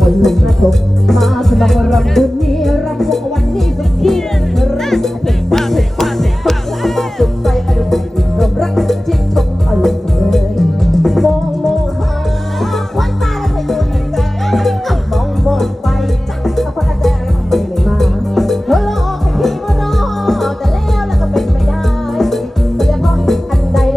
บุญพระทุกมาสมัครรำบุญนี้รำวงวันนี้สุด